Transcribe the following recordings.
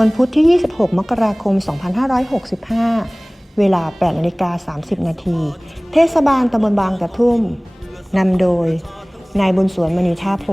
วันพุธที่ 26 มกราคม 2565 เวลา8นาฬิกา30 นาที เทศบาลตำบลบางกระทุ่ม นำโดย นายบุญสวนมณีท่าโพ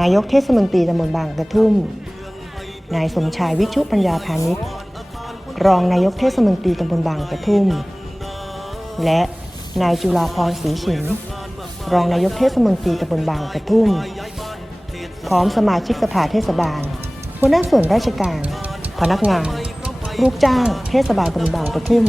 นายกเทศมนตรีตำบลบางกระทุ่ม นายสมชายวิชุปัญญาพาณิชย์ รองนายกเทศมนตรีตำบลบางกระทุ่ม และนายจุฬาพรศรีฉิมรองนายกเทศมนตรีตำบลบางกระทุ่ม พร้อมสมาชิกสภาเทศบาล หัวหน้าส่วนราชการ พนักงาน ลูกจ้าง เทศบาลตำบลกระทุ่ม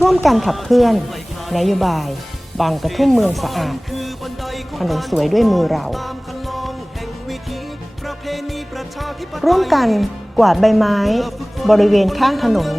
ร่วมกันขับเคลื่อน นโยบาย บางกระทุ่มเมืองสะอาดถนนสวยด้วยมือเรา ร่วมกันกวาดใบไม้ บริเวณข้างถนน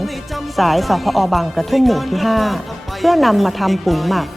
สายสพอบางกระทุ่มหมู่งที่ 5 เพื่อนำมาทำปุ๋ยหมัก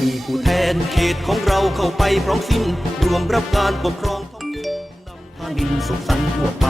มีผู้แทนเขตของเราเข้าไปพร้อมสิ้น รวมรับการปกครอง นินสุขสันต์ทั่วไป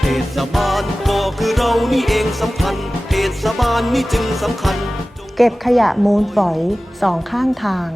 เทศบาลก็คือเรานี่เองสำคัญ เทศบาลนี่จึงสำคัญ เก็บขยะมูลฝอยสองข้างทาง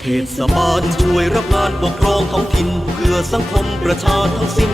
เทศบาลช่วยรับ งานปกครองท้องถิ่นเพื่อสังคมประชาทั้งสิ้น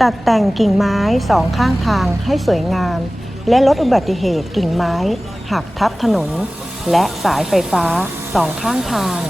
ตัดแต่งกิ่งไม้สองข้างทางให้สวยงาม และลดอุบัติเหตุกิ่งไม้ หักทับถนน และสายไฟฟ้าสองข้างทาง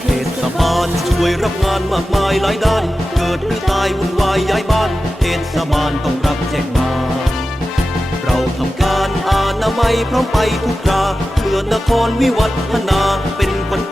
เทศบาลช่วยรับงานมากมายหลายด้าน เกิดหรือตายวุ่นวายย้ายบ้านเทศบาลต้องรับแจ้งมาเราทำการอานามัยพร้อมไปทุกคราเพื่อนครวิวัฒนาเป็นขวัญ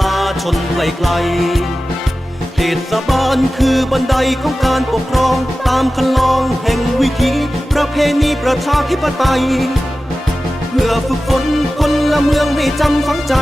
ตาชนไกลเทศบาลคือบันไดของการปกครอง ตามคันลองแห่งวิถีประเพณีประชาธิปไตย เพื่อฝึกฝนคนละเมืองให้จำฝังใจ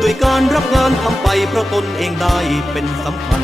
ด้วยการรับงานทำไปเพราะตนเองได้เป็นสำคัญ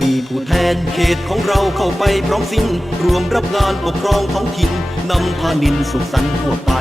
มีผู้แทนเขตของเราเข้าไปพร้อมสิ้น รวมรับงานปกครองท้องถิ่นนำพานินสุขสันต์ทั่วไป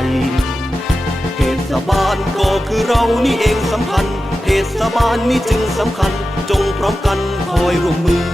เทศบาลก็คือเรานี่เองสำคัญ เทศบาลนี่จึงสำคัญ จงพร้อมกันคอยร่วมมือ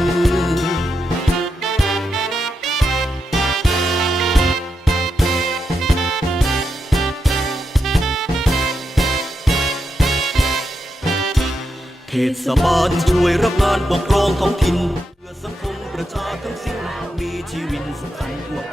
เทศบาลช่วยรับงานปกครองท้องถิ่น เพื่อสังคมประชาทั้งสิ้นมีชีวิตสุขสันต์ทั่วไป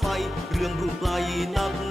ไฟ เรื่องรุ่งไกลนัก